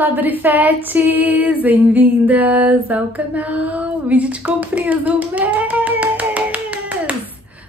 Olá, Brifetes! Bem-vindas ao canal! Vídeo de comprinhas do mês!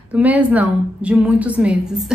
Do mês não, de muitos meses.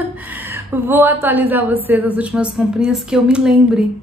Vou atualizar vocês as últimas comprinhas que eu me lembre.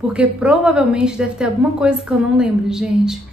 Porque provavelmente deve ter alguma coisa que eu não lembre, gente.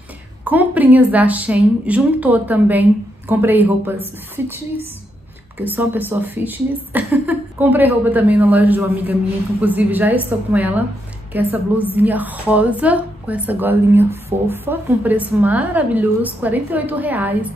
Comprinhas da Shein, juntou também. Comprei roupas fitness, porque eu sou uma pessoa fitness. Comprei roupa também na loja de uma amiga minha, que inclusive já estou com ela que é essa blusinha rosa com essa golinha fofa, com preço maravilhoso, 48 reais.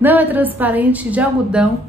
Não é transparente, de algodão.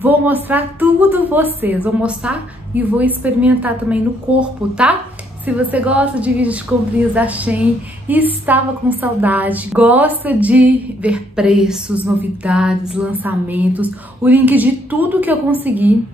Vou mostrar tudo vocês, vou mostrar e vou experimentar também no corpo, tá? Se você gosta de vídeos de comprinhas da Shein e estava com saudade, gosta de ver preços, novidades, lançamentos, o link de tudo que eu consegui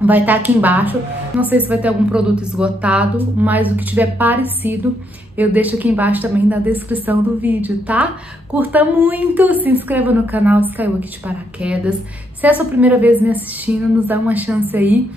vai estar tá aqui embaixo. Não sei se vai ter algum produto esgotado, mas o que tiver parecido eu deixo aqui embaixo também na descrição do vídeo, tá? Curta muito, se inscreva no canal se caiu aqui de paraquedas. Se é a sua primeira vez me assistindo, nos dá uma chance aí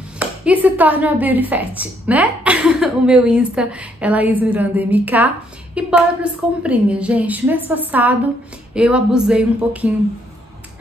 e se torne uma Beauty Fat, né? o meu Insta é Laís Miranda MK. E bora para as comprinhas, gente. Mês passado eu abusei um pouquinho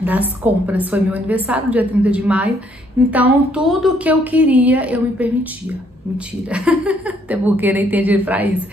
das compras. Foi meu aniversário, dia 30 de maio. Então, tudo que eu queria, eu me permitia. Mentira. Até porque nem tem dinheiro pra isso.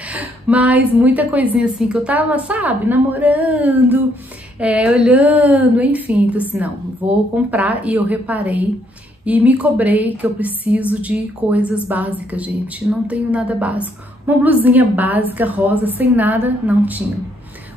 Mas muita coisinha assim que eu tava, sabe, namorando, é, olhando, enfim. Então, assim, não, vou comprar. E eu reparei e me cobrei que eu preciso de coisas básicas, gente. Não tenho nada básico. Uma blusinha básica, rosa, sem nada, não tinha.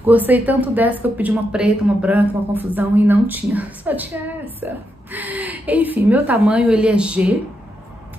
Gostei tanto dessa que eu pedi uma preta, uma branca, uma confusão e não tinha. Só tinha essa. Enfim, meu tamanho ele é G,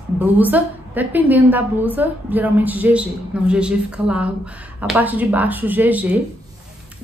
blusa, dependendo da blusa, geralmente GG. Não, GG fica largo. A parte de baixo GG,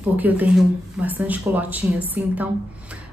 porque eu tenho bastante colotinha assim, então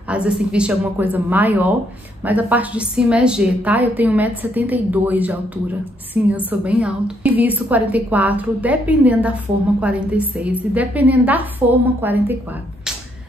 às vezes tem que vestir alguma coisa maior, mas a parte de cima é G, tá? Eu tenho 1,72m de altura. Sim, eu sou bem alto. E visto 44, dependendo da forma, 46. E dependendo da forma, 44.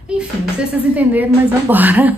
Enfim, não sei se vocês entenderam, mas vambora.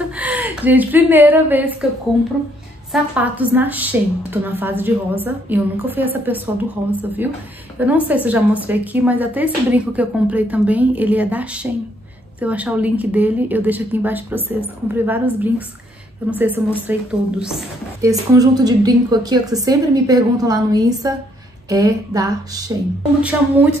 Gente, primeira vez que eu compro sapatos na Shein. Tô na fase de rosa e eu nunca fui essa pessoa do rosa, viu? Eu não sei se eu já mostrei aqui, mas até esse brinco que eu comprei também, ele é da Shein. Se eu achar o link dele, eu deixo aqui embaixo pra vocês. Comprei vários brincos. Eu não sei se eu mostrei todos. Esse conjunto de brinco aqui, ó, que vocês sempre me perguntam lá no Insta, é da Shein. Como tinha muito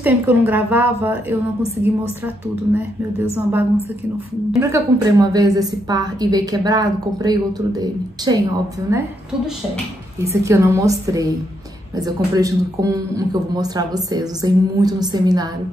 tempo que eu não gravava, eu não consegui mostrar tudo, né? Meu Deus, uma bagunça aqui no fundo. Lembra que eu comprei uma vez esse par e veio quebrado? Comprei outro dele. Shein, óbvio, né? Tudo Shein. Esse aqui eu não mostrei, mas eu comprei junto com um que eu vou mostrar a vocês. Usei muito no seminário.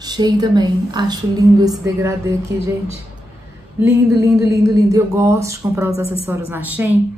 Shein também. Acho lindo esse degradê aqui, gente. Lindo, lindo, lindo, lindo. Eu gosto de comprar os acessórios na Shein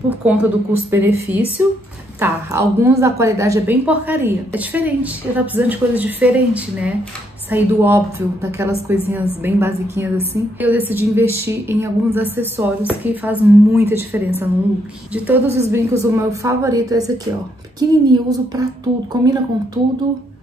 por conta do custo-benefício. Tá, alguns da qualidade é bem porcaria. É diferente, eu tava precisando de coisas diferentes, né? Sair do óbvio, daquelas coisinhas bem basiquinhas assim. Eu decidi investir em alguns acessórios que faz muita diferença no look. De todos os brincos, o meu favorito é esse aqui, ó. Pequenininho, eu uso pra tudo, combina com tudo.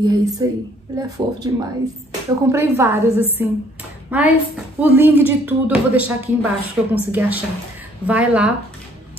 E é isso aí. Ele é fofo demais. Eu comprei vários assim. Mas o link de tudo eu vou deixar aqui embaixo que eu consegui achar. Vai lá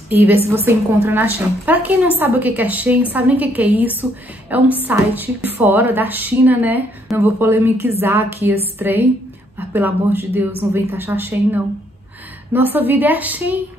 e vê se você encontra na Shein. Pra quem não sabe o que é Shein, sabe nem o que é isso, é um site fora da China, né? Não vou polemizar aqui esse trem, mas pelo amor de Deus, não vem taxar Shein, não. Nossa vida é a Shein.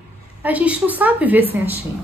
A gente não sabe ver sem a Shein.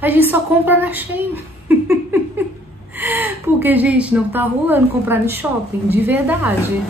A gente só compra na Shein. Porque, gente, não tá rolando comprar no shopping, de verdade.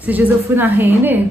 Esses dias eu fui na Renner,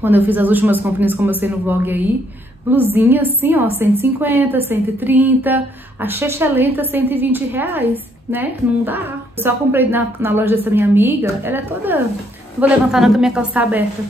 quando eu fiz as últimas comprinhas, como eu sei no vlog aí, blusinha assim, ó, 150, 130, a chechelenta 120 reais, né? Não dá. Eu só comprei na, na loja dessa minha amiga, ela é toda... Vou levantar não, a minha calça tá aberta.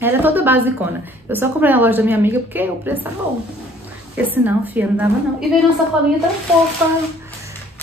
Ela é toda basicona. Eu só comprei na loja da minha amiga porque o preço tá bom. Porque senão, fia, não dava não. E veio uma sacolinha tão fofa.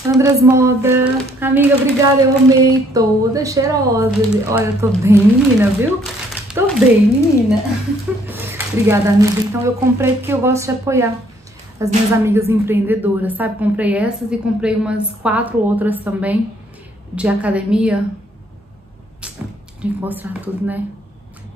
Andras Moda. Amiga, obrigada, eu amei. Toda cheirosa. Olha, eu tô bem menina, viu? Tô bem menina. obrigada, amiga. Então eu comprei porque eu gosto de apoiar as minhas amigas empreendedoras, sabe? Comprei essas e comprei umas quatro outras também de academia. Tem que mostrar tudo, né?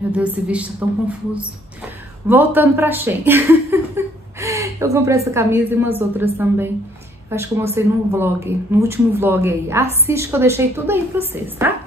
Meu Deus, esse vídeo tá tão confuso. Voltando pra Shein. eu comprei essa camisa e umas outras também. Acho que eu mostrei no vlog, no último vlog aí. Assiste que eu deixei tudo aí pra vocês, tá?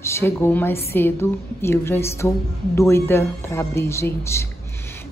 Chegou mais cedo e eu já estou doida pra abrir, gente.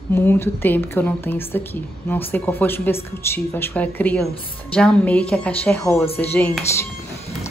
Muito tempo que eu não tenho isso daqui. Não sei qual foi a última vez que eu tive, acho que eu era criança. Já amei que a caixa é rosa, gente.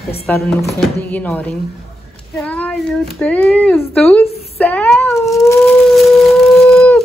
Esse barulho no fundo ignorem. Ai, meu Deus do céu!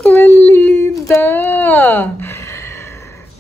Como é linda!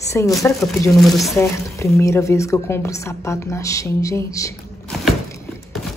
Senhor, será que eu pedi o número certo? Primeira vez que eu compro sapato na Shein, gente.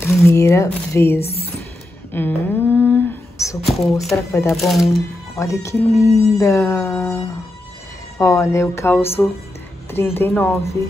Primeira vez. Hum, socorro, será que vai dar bom? Olha que linda. Olha, eu calço 39.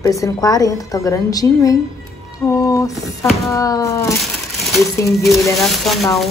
Parecendo 40, tá grandinho, hein? Nossa! Esse envio, ele é nacional.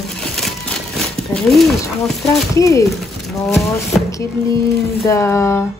Peraí, deixa eu mostrar aqui. Nossa, que linda!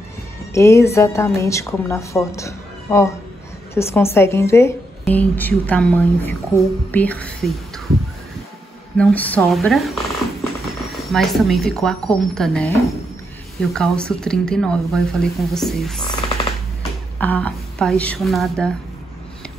Exatamente como na foto. Ó, vocês conseguem ver? Gente, o tamanho ficou perfeito. Não sobra, mas também ficou a conta, né? Eu calço 39, igual eu falei com vocês. Apaixonada.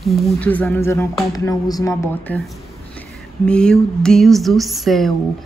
Muitos anos eu não compro, não uso uma bota. Meu Deus do céu.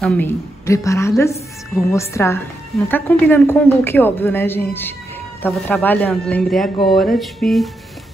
Amei. Preparadas? Vou mostrar. Não tá combinando com o look, óbvio, né, gente? tava trabalhando, lembrei agora de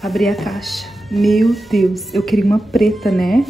abrir a caixa. Meu Deus, eu queria uma preta, né?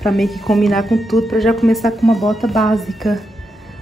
Pra meio que combinar com tudo, pra já começar com uma bota básica.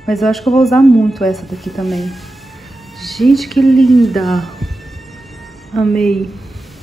Mas eu acho que eu vou usar muito essa daqui também. Gente, que linda! Amei.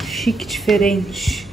Chique, diferente.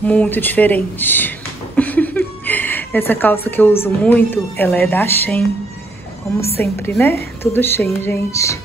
Muito diferente. Essa calça que eu uso muito, ela é da Shein. Como sempre, né? Tudo Shein, gente.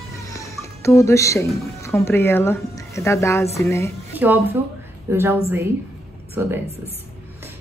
Tudo Shein. Comprei ela, é da Dazi, né? Que óbvio, eu já usei. Sou dessas.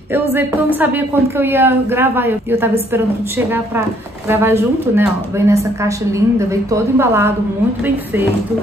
Eu usei porque eu não sabia quando que eu ia gravar. Eu, eu tava esperando tudo chegar pra gravar junto, né? Ó, vem nessa caixa linda, vem todo embalado, muito bem feito.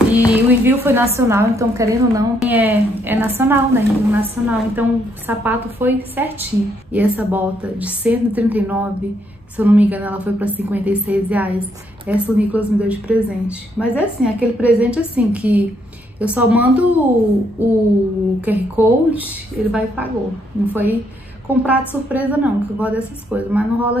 E o envio foi nacional, então querendo ou não, é, é nacional, né? Nacional. Então o sapato foi certinho. E essa bota de 139, se eu não me engano, ela foi para 56 reais. Essa o Nicolas me deu de presente. Mas é assim, aquele presente assim que eu só mando o, o QR Code, ele vai e pagou. Não foi comprar de surpresa não, que eu gosto dessas coisas. Mas não rola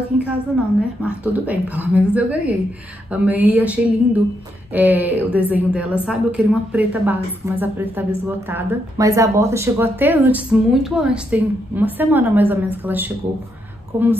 aqui em casa não, né? Mas tudo bem, pelo menos eu ganhei. Amei, achei lindo é, o desenho dela, sabe? Eu queria uma preta básica, mas a preta estava esgotada. Mas a bota chegou até antes, muito antes. Tem uma semana mais ou menos que ela chegou. Como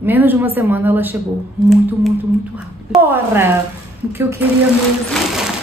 menos de uma semana ela chegou. Muito, muito, muito rápido. Bora! O que eu queria mesmo.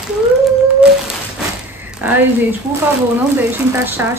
Uh! Ai, gente, por favor, não deixem taxar a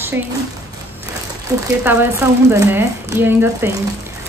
porque tava essa onda, né? E ainda tem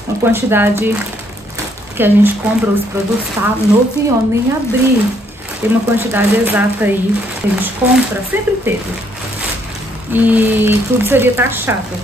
uma quantidade que a gente compra os produtos, tá novinho, nem abrir. Tem uma quantidade exata aí que a gente compra, sempre teve. E tudo seria taxado.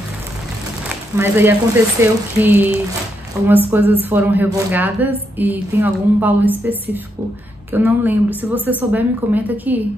Mas aí aconteceu que algumas coisas foram revogadas e tem algum valor específico que eu não lembro. Se você souber, me comenta aqui.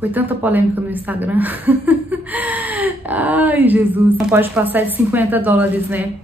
Foi tanta polêmica no Instagram. Ai, Jesus. Não pode passar de 50 dólares, né?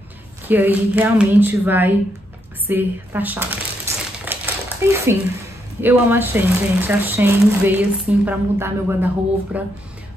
Que aí realmente vai ser taxado. Enfim, eu amo a Shein, gente. A Shein veio assim pra mudar meu guarda-roupa,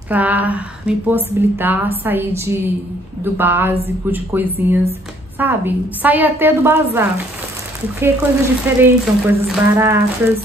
pra me possibilitar sair de, do básico, de coisinhas, sabe? Sair até do bazar. Porque é coisas diferentes, são coisas baratas.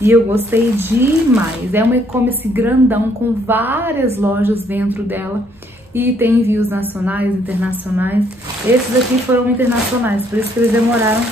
E eu gostei demais. É uma e-commerce grandão com várias lojas dentro dela. E tem envios nacionais, internacionais. Esses aqui foram internacionais, por isso que eles demoraram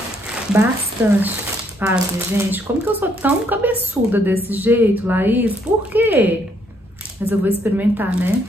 bastante. Pasme, gente, como que eu sou tão cabeçuda desse jeito, Laís? Por quê? Mas eu vou experimentar, né?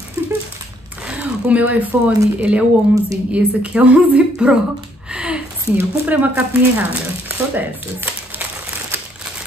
o meu iPhone, ele é o 11 e esse aqui é o 11 Pro. Sim, eu comprei uma capinha errada. Sou dessas.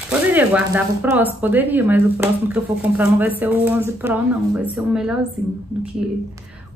Poderia guardar pro próximo? Poderia, mas o próximo que eu for comprar não vai ser o 11 Pro, não. Vai ser o melhorzinho do que ele.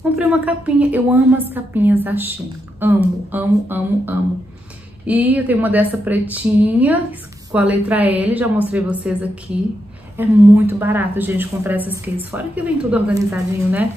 Comprei uma capinha. Eu amo as capinhas da Shein. Amo, amo, amo, amo. E eu tenho uma dessa pretinha com a letra L. Já mostrei vocês aqui. É muito barato, gente, comprar essas cases. Fora que vem tudo organizadinho, né?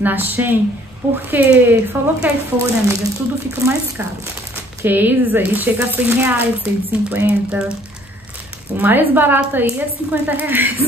Na Shein. Porque falou que é iPhone, amiga, tudo fica mais caro. Cases aí chega a 100 reais, 150 O mais barato aí é 50 reais.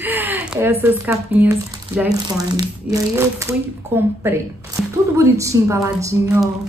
Essas capinhas de iPhone. E aí eu fui e comprei. Tudo bonitinho, embaladinho, ó.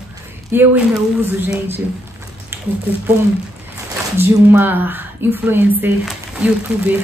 E eu ainda uso, gente, o cupom de uma influencer, youtuber,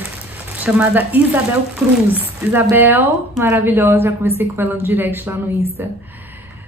chamada Isabel Cruz. Isabel, maravilhosa, já conversei com ela no direct lá no Insta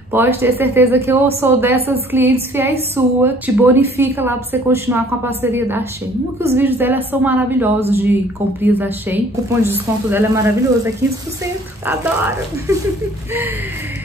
pode ter certeza que eu sou dessas clientes fiéis sua, te bonifica lá pra você continuar com a parceria da Shein. Um que os vídeos dela são maravilhosos de comprinhas da Shein. O cupom de desconto dela é maravilhoso, é 15%. Adoro!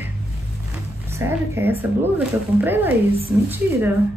Sério que é essa blusa que eu comprei, Laís? Mentira.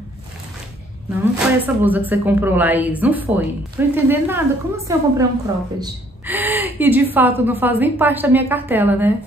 Não, não foi essa blusa que você comprou, Laís. Não foi. Não tô entendendo nada. Como assim eu comprei um cropped? E de fato não faz nem parte da minha cartela, né?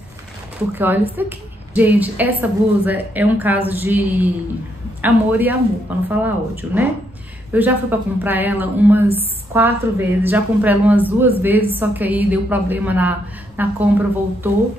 Porque olha isso aqui. Gente, essa blusa é um caso de amor e amor, pra não falar ódio, né? Eu já fui pra comprar ela umas quatro vezes, já comprei ela umas duas vezes, só que aí deu problema na, na compra, voltou.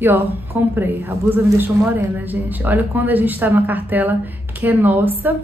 E ó, comprei. A blusa me deixou morena, gente. Olha quando a gente tá numa cartela que é nossa,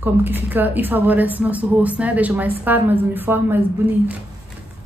como que fica e favorece nosso rosto, né? Deixa mais claro, mais uniforme, mais bonito.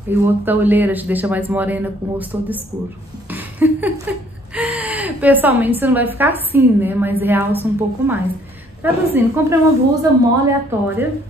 E o outro da olheira te deixa mais morena com o rosto todo escuro. Pessoalmente você não vai ficar assim, né? Mas realça um pouco mais. Traduzindo, comprei uma blusa mó aleatória.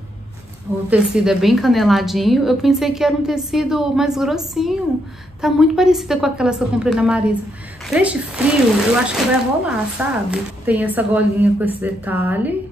O tecido é bem caneladinho. Eu pensei que era um tecido mais grossinho. Tá muito parecida com aquelas que eu comprei na Marisa. Pra este frio, eu acho que vai rolar, sabe? Tem essa golinha com esse detalhe.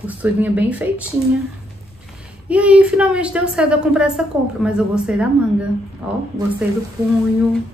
Costurinha bem feitinha. E aí, finalmente deu certo eu comprar essa compra. Mas eu gostei da manga, ó. Gostei do punho.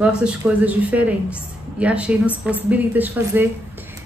Gosto de coisas diferentes. E achei nos possibilita de fazer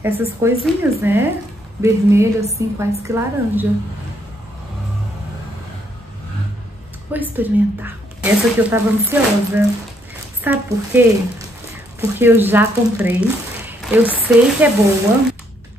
essas coisinhas, né? Vermelho assim, quase que laranja. Vou experimentar. Essa aqui eu tava ansiosa. Sabe por quê? Porque eu já comprei. Eu sei que é boa.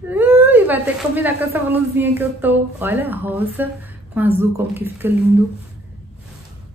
Ui, vai ter que combinar com essa blusinha que eu tô. Olha, rosa com azul, como que fica lindo.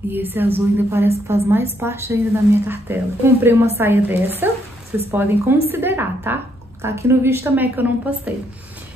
E esse azul ainda parece que faz mais parte ainda da minha cartela. Comprei uma saia dessa, vocês podem considerar, tá? Tá aqui no vídeo também que eu não postei.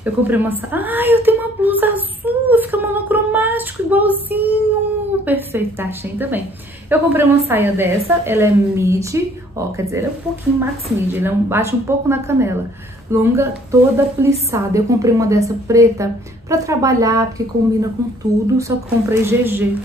Eu comprei uma saia... Ah, eu tenho uma blusa azul, fica monocromático, igualzinho. Perfeito, da Shein também. Eu comprei uma saia dessa, ela é midi, ó, quer dizer, ela é um pouquinho max midi, ela é um, bate um pouco na canela. Longa, toda plissada. Eu comprei uma dessa preta pra trabalhar, porque combina com tudo, só que comprei GG.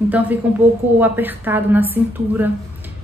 Então fica um pouco apertado na cintura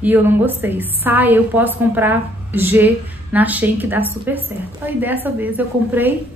e eu não gostei. Saia eu posso comprar G na Shein que dá super certo. Aí dessa vez eu comprei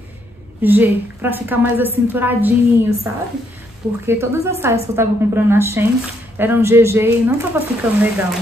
G pra ficar mais acinturadinho, sabe? Porque todas as saias que eu tava comprando na Shein eram GG e não tava ficando legal.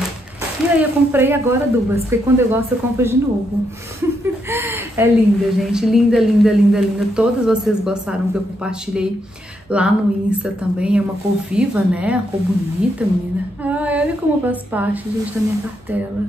E aí eu comprei agora duas, porque quando eu gosto eu compro de novo. é linda, gente. Linda, linda, linda, linda. Todas vocês gostaram que eu compartilhei lá no Insta também. É uma cor viva, né? A cor bonita, menina. Ai, olha como faz parte, gente, da minha cartela.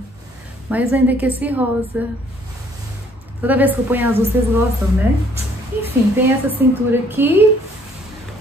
Mais ainda que esse rosa. Toda vez que eu ponho azul, vocês gostam, né? Enfim, tem essa cintura aqui.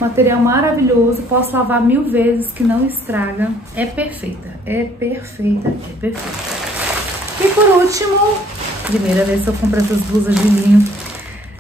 Material maravilhoso, posso lavar mil vezes que não estraga. É perfeita, é perfeita, é perfeita. E por último, primeira vez que eu compro essas blusas de linho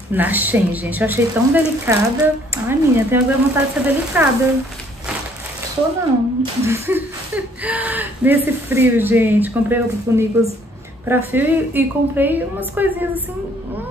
na Shein, gente. Eu achei tão delicada. Ai, minha, tenho agora vontade de ser delicada. Sou não. Nesse frio, gente. Comprei roupa com Nicolas pra frio e, e comprei umas coisinhas assim. Hum,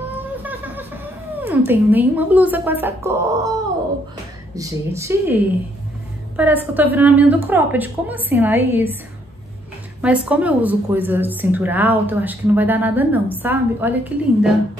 não tenho nenhuma blusa com essa cor. Gente, parece que eu tô virando a minha do cropped. Como assim, Laís? Mas como eu uso coisa de cintura alta, eu acho que não vai dar nada não, sabe? Olha que linda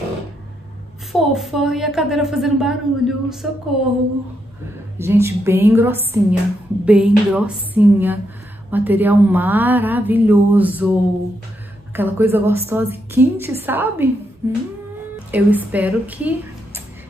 fofa e a cadeira fazendo barulho, socorro. Gente, bem grossinha, bem grossinha. Material maravilhoso. Aquela coisa gostosa e quente, sabe? Hum, eu espero que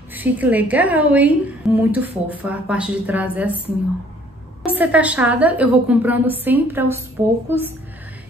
fique legal, hein? Muito fofa. A parte de trás é assim, ó. Ser taxada, eu vou comprando sempre aos poucos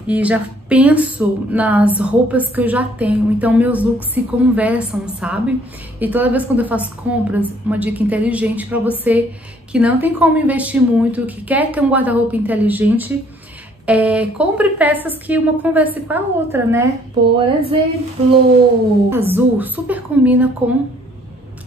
e já penso nas roupas que eu já tenho, então meus looks se conversam, sabe? E toda vez quando eu faço compras, uma dica inteligente para você que não tem como investir muito, que quer ter um guarda-roupa inteligente, é, compre peças que uma converse com a outra, né? Por exemplo, azul super combina com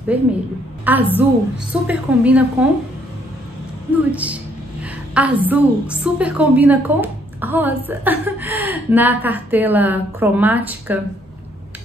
vermelho. Azul super combina com nude. Azul super combina com rosa. Na cartela cromática,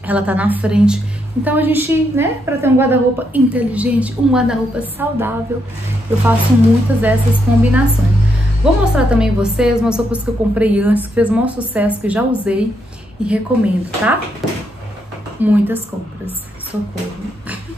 ela tá na frente. Então a gente, né, para ter um guarda-roupa inteligente, um guarda-roupa saudável, eu faço muitas dessas combinações. Vou mostrar também vocês umas roupas que eu comprei antes, que fez maior sucesso, que já usei e recomendo, tá? Muitas compras, socorro.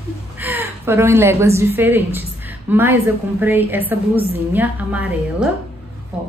Foram em léguas diferentes. Mas eu comprei essa blusinha amarela, ó.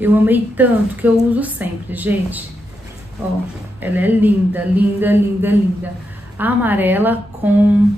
Eu amei tanto que eu uso sempre, gente. Ó, ela é linda, linda, linda, linda. Amarela com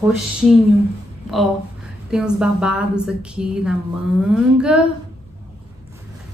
roxinho, ó. Tem os babados aqui na manga.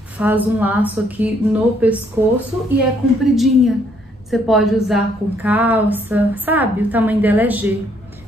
Faz um laço aqui no pescoço e é compridinha. Você pode usar com calça, sabe? O tamanho dela é G.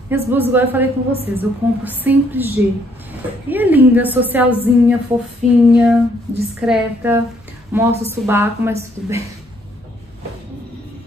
Minhas blusas, igual eu falei com vocês, eu compro sempre G. E é linda, socialzinha, fofinha, discreta. Mostra o subaco, mas tudo bem.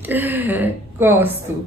Gosto.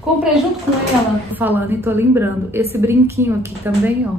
Comprei junto com ela, falando e tô lembrando, esse brinquinho aqui também, ó.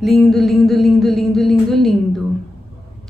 Lindo, lindo, lindo, lindo, lindo, lindo.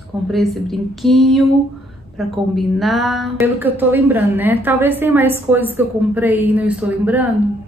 Comprei esse brinquinho pra combinar. Pelo que eu tô lembrando, né? Talvez tenha mais coisas que eu comprei e não estou lembrando.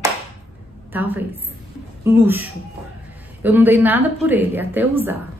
Talvez. Luxo. Eu não dei nada por ele, até usar.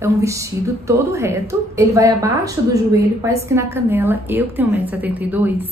É um vestido todo reto. Ele vai abaixo do joelho, quase que na canela. Eu que tenho 1,72m,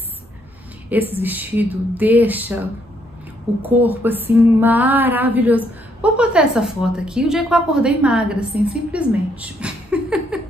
esse vestido deixa o corpo assim maravilhoso. Vou botar essa foto aqui o dia que eu acordei magra, assim, simplesmente.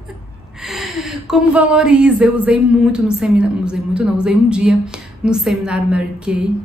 Como valoriza, eu usei muito no seminário, usei muito não, usei um dia no seminário Mary Kay.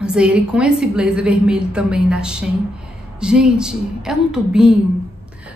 Usei ele com esse blazer vermelho também da Shein. Gente, é um tubinho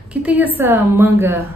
que tem essa manga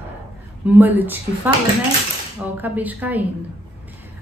mullet que fala, né? Ó, acabei de caindo.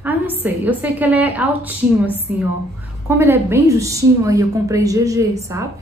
Ah, não sei. Eu sei que ele é altinho, assim, ó. Como ele é bem justinho, aí eu comprei GG, sabe?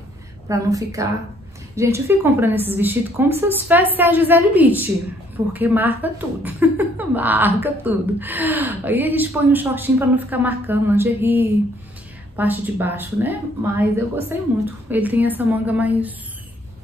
Pra não ficar... Gente, eu fico comprando esses vestidos como se eu tivesse a Gisele Beach. Porque marca tudo. marca tudo. Aí a gente põe um shortinho pra não ficar marcando lingerie, parte de baixo, né? Mas eu gostei muito. Ele tem essa manga mais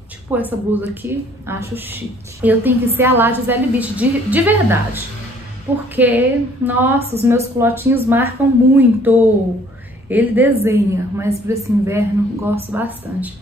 Tipo essa blusa aqui, acho chique. Eu tenho que ser a lá Gisele Beach de, de verdade. Porque, nossa, os meus culotinhos marcam muito. Ele desenha, mas para esse inverno gosto bastante.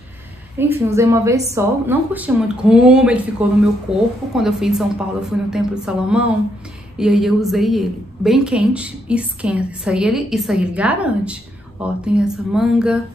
Enfim, usei uma vez só. Não curti muito como ele ficou no meu corpo. Quando eu fui em São Paulo, eu fui no Templo de Salomão. E aí eu usei ele. Bem quente, esquenta. Isso aí ele, isso aí ele garante. Ó, tem essa manga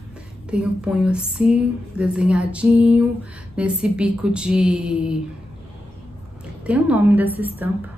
tem o punho assim, desenhadinho, nesse bico de... Tem o nome dessa estampa.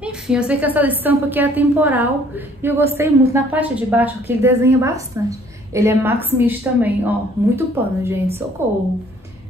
Enfim, eu sei que essa estampa aqui é atemporal e eu gostei muito. Na parte de baixo aqui ele desenha bastante. Ele é Max Mist também, ó. Muito pano, gente, socorro.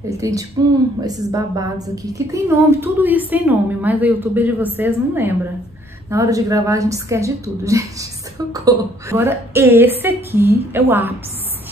Ele tem tipo um, esses babados aqui, que tem nome, tudo isso tem nome, mas o youtuber de vocês não lembra. Na hora de gravar a gente esquece de tudo, gente, socorro. Agora esse aqui é o ápice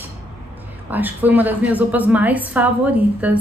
Acho que foi uma das minhas roupas mais favoritas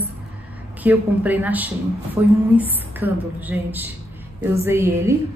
que eu comprei na Shein. Foi um escândalo, gente. Eu usei ele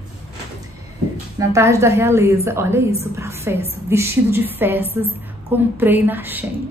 na tarde da realeza. Olha isso, pra festa. Vestido de festas, comprei na Shein.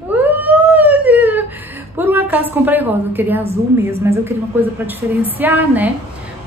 Por um acaso comprei rosa, eu queria azul mesmo, mas eu queria uma coisa pra diferenciar, né?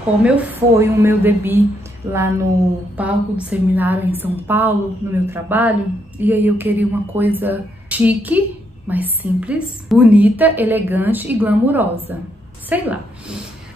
Como eu fui o meu debut lá no palco do seminário em São Paulo, no meu trabalho, e aí eu queria uma coisa chique, mais simples, bonita, elegante e glamurosa. Sei lá.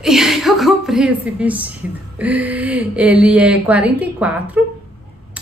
E aí eu comprei esse vestido. Ele é 44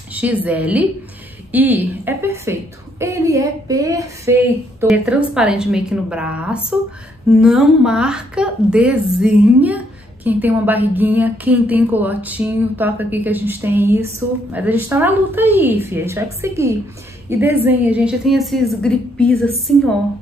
XL e é perfeito. Ele é perfeito. É transparente meio que no braço, não marca, desenha. Quem tem uma barriguinha, quem tem colotinho, toca aqui que a gente tem isso. Mas a gente tá na luta aí, filha, a gente vai conseguir. E desenha, gente. Tem esses gripis assim, ó.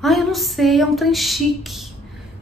Ai, eu não sei, é um trem chique.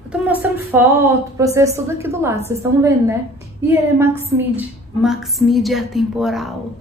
Eu tô mostrando foto vocês tudo aqui do lado, vocês estão vendo, né? E ele é Max Mid. Max Mid é atemporal.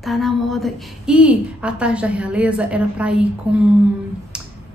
Tá na moda. E a tarde da realeza era pra ir com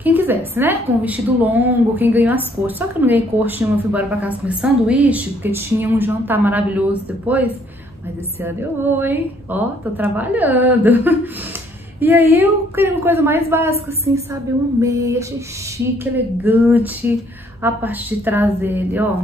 quem quisesse, né? Com vestido longo, quem ganhou as cores. Só que eu não ganhei cor nenhuma, eu fui embora pra casa comer sanduíche, porque tinha um jantar maravilhoso depois. Mas esse ano eu vou, hein? Ó, tô trabalhando. E aí eu queria uma coisa mais básica, assim, sabe? Eu amei, achei chique, elegante. A parte de trás dele, ó.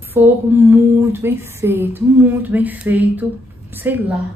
Forro muito bem feito, muito bem feito. Sei lá.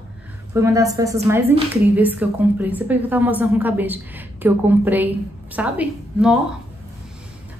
Foi uma das peças mais incríveis que eu comprei. Você pega que eu tava mostrando com o cabelo que eu comprei, sabe? Nó.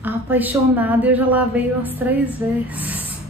Apaixonada, eu já lavei umas três vezes.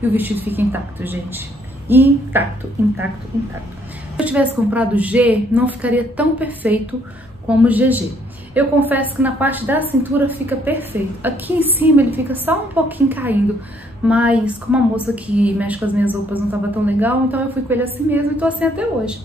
E o vestido fica intacto, gente. Intacto, intacto, intacto. Se eu tivesse comprado G, não ficaria tão perfeito como GG. Eu confesso que na parte da cintura fica perfeito. Aqui em cima ele fica só um pouquinho caindo. Mas como a moça que mexe com as minhas roupas não tava tão legal, então eu fui com ele assim mesmo e tô assim até hoje.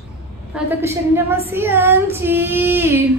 Ai, tá com cheirinho amaciante.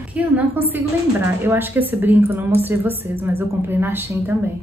Que eu não consigo lembrar. Eu acho que esse brinco eu não mostrei vocês, mas eu comprei na Shein também.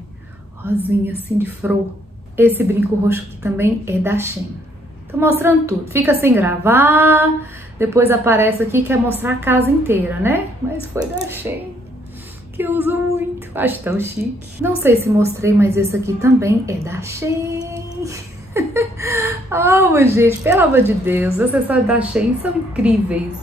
Rosinha assim de fro. Esse brinco roxo aqui também é da Shein. Tô mostrando tudo. Fica sem gravar, depois aparece aqui quer mostrar a casa inteira, né? Mas foi da Shein, que eu uso muito. Acho tão chique. Não sei se mostrei, mas esse aqui também é da Shein. Amo, gente. Pelo amor de Deus, os acessórios da Shein são incríveis.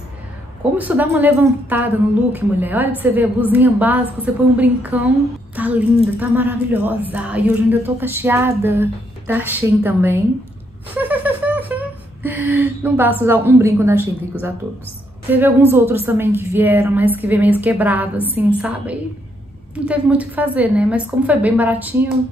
Como isso dá uma levantada no look, mulher. Olha pra você ver, a blusinha básica, você põe um brincão. Tá linda, tá maravilhosa. E hoje ainda tô cacheada. Da Shein também. Não basta usar um brinco na Shein, tem que usar todos. Teve alguns outros também que vieram, mas que veio meio quebrado, assim, sabe? E não teve muito o que fazer, né? Mas como foi bem baratinho,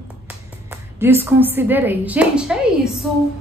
desconsiderei. Gente, é isso.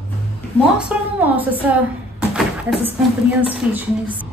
Mostra ou não mostra essa, essas comprinhas fitness?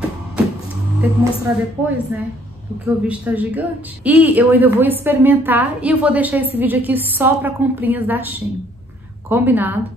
Tem que mostrar depois, né? Porque o vídeo tá gigante. E eu ainda vou experimentar e eu vou deixar esse vídeo aqui só pra comprinhas da Shein. Combinado?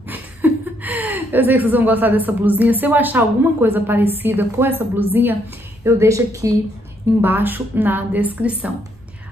eu sei que vocês vão gostar dessa blusinha. Se eu achar alguma coisa parecida com essa blusinha, eu deixo aqui embaixo na descrição.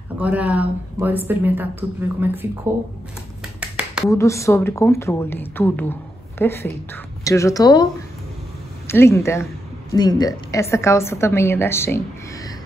Agora, bora experimentar tudo pra ver como é que ficou. Tudo sobre controle, tudo. Perfeito. Hoje eu tô linda, linda. Essa calça também é da Shein.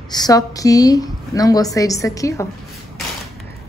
Só que não gostei disso aqui, ó.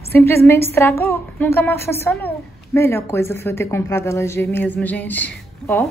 Simplesmente estragou, nunca mais funcionou. Melhor coisa foi eu ter comprado ela G mesmo, gente. Ó,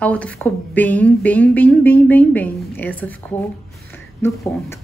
a outra ficou bem, bem, bem, bem, bem, bem. Essa ficou no ponto.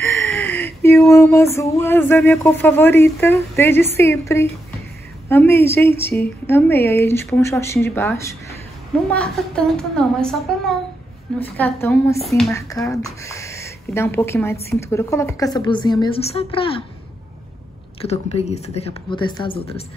e eu amo azul, azul é a minha cor favorita, desde sempre. Amei, gente, amei. Aí a gente põe um shortinho de baixo. Não marca tanto não, mas só pra não, não ficar tão assim marcado. E dar um pouquinho mais de cintura. Eu coloquei com essa blusinha mesmo só pra que eu tô com preguiça, daqui a pouco vou testar as outras.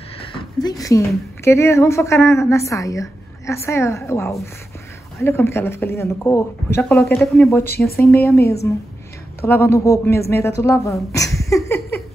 Mas enfim, queria, vamos focar na, na saia. A saia é o alvo. Olha como que ela fica linda no corpo. Já coloquei até com minha botinha sem meia mesmo. Tô lavando roupa, minhas meias tá tudo lavando.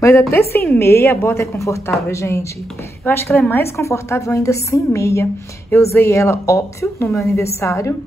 Mas até sem meia a bota é confortável, gente. Eu acho que ela é mais confortável ainda sem meia. Eu usei ela, óbvio, no meu aniversário.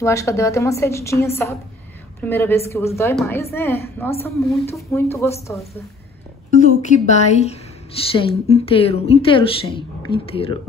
Eu acho que ela deu até uma cedidinha, sabe? Primeira vez que uso dói mais, né? Nossa, muito, muito gostosa. Look by Shein, inteiro, inteiro Shein, inteiro.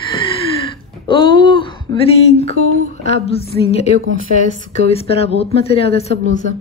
o brinco, a blusinha, eu confesso que eu esperava outro material dessa blusa.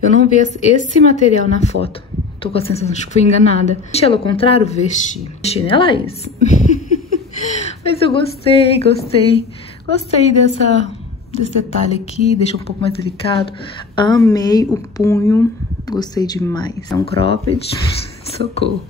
Eu não vi esse material na foto. Tô com a sensação de que fui enganada. Vesti ela ao contrário, vesti. Vesti, né, Laís? Mas eu gostei, gostei. Gostei dessa desse detalhe aqui, deixa um pouco mais delicado. Amei o punho, gostei demais. É um cropped, socorro.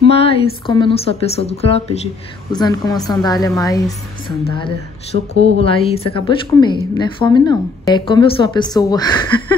Mas, como eu não sou a pessoa do cropped, usando como uma sandália mais... Sandália? Socorro, Laís, você acabou de comer, não é fome não. É, como eu sou uma pessoa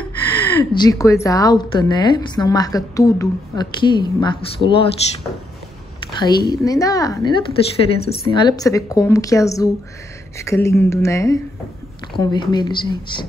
de coisa alta, né? Senão marca tudo aqui, marca os culotes. Aí nem dá, nem dá tanta diferença assim. Olha pra você ver como que azul fica lindo, né? com vermelho, gente.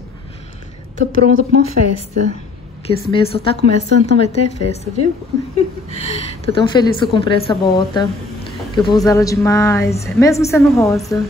Tô pronta pra uma festa. Que esse mês só tá começando, então vai ter festa, viu? Tô tão feliz que eu comprei essa bota. Que eu vou usar ela demais. Mesmo sendo rosa.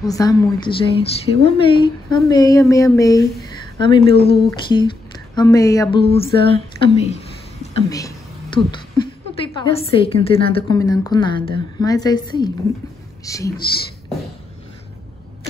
Vou usar muito, gente. Eu amei, amei, amei, amei. Amei meu look. Amei a blusa. Amei, amei. Tudo. Não tem palavras. Eu sei que não tem nada combinando com nada. Mas é isso aí. Gente...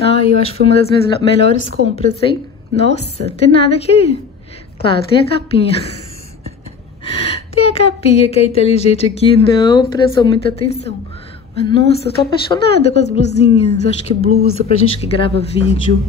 Ah, eu acho que foi uma das minhas melhores compras, hein? Nossa, tem nada aqui. Claro, tem a capinha. tem a capinha que é inteligente aqui, não prestou muita atenção. Nossa, eu tô apaixonada com as blusinhas. Acho que blusa, pra gente que grava vídeo,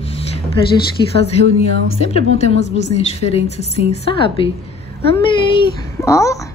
pra gente que faz reunião. Sempre é bom ter umas blusinhas diferentes assim, sabe? Amei! Ó!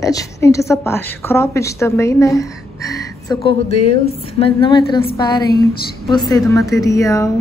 É diferente essa parte. Cropped também, né? Socorro Deus. Mas não é transparente. Gostei do material.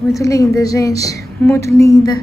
Muito linda, gente. Muito linda.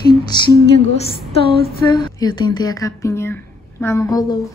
Quentinha, gostosa. Eu tentei a capinha, mas não rolou.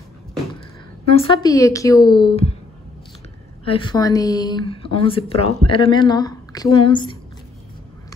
Não sabia que o iPhone 11 Pro era menor que o 11.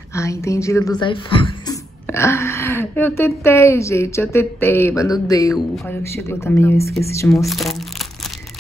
Ah, entendi dos iPhones. Eu tentei, gente, eu tentei, mas não deu. Olha o que chegou também, eu esqueci de mostrar.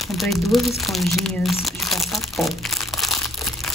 Comprei duas esponjinhas de passar pó.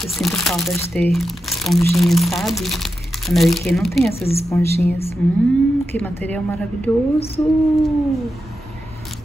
Eu sinto falta de ter esponjinhas, sabe? A Mary Kay não tem essas esponjinhas. Hum, que material maravilhoso!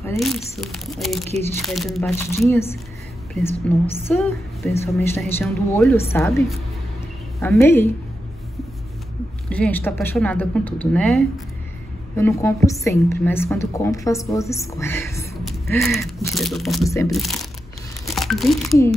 Olha isso. Aí aqui a gente vai dando batidinhas. Nossa, principalmente na região do olho, sabe? Amei. Gente, tô apaixonada com tudo, né? Eu não compro sempre, mas quando compro faço boas escolhas. Mentira que eu compro sempre. Mas enfim,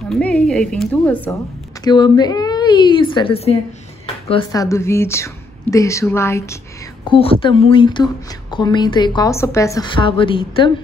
amei. Aí vem duas, ó. Que eu amei. Espero que gostado do vídeo. Deixa o like curta muito, comenta aí qual a sua peça favorita.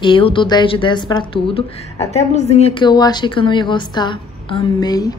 Eu dou 10 de 10 pra tudo. Até a blusinha que eu achei que eu não ia gostar, amei.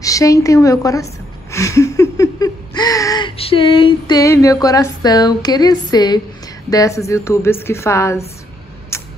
Shein tem o meu coração. Shein tem meu coração. Queria ser dessas youtubers que faz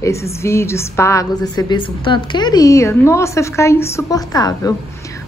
esses vídeos pagos, receber um tanto. Queria. Nossa, ia ficar insuportável.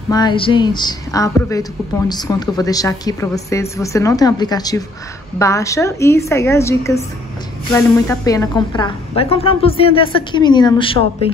Mas, gente, aproveita o cupom de desconto que eu vou deixar aqui pra vocês. Se você não tem um aplicativo, baixa e segue as dicas. Vale muito a pena comprar. Vai comprar uma blusinha dessa aqui, menina, no shopping.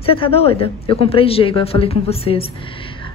Você tá doida? Eu comprei G, igual eu falei com vocês.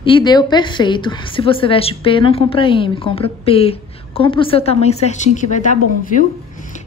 E deu perfeito. Se você veste P, não compra M, compra P. Compra o seu tamanho certinho que vai dar bom, viu?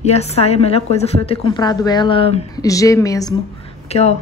E a saia, a melhor coisa foi eu ter comprado ela G mesmo. Porque, ó,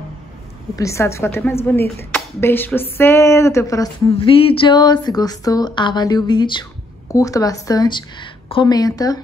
o plissado ficou até mais bonito. Beijo pra vocês, até o próximo vídeo. Se gostou, avalie o vídeo, curta bastante, comenta.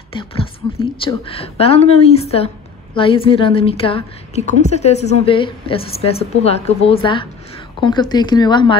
Até o próximo vídeo. Vai lá no meu Insta, Laís Miranda MK, que com certeza vocês vão ver essas peças por lá que eu vou usar com o que eu tenho aqui no meu armário.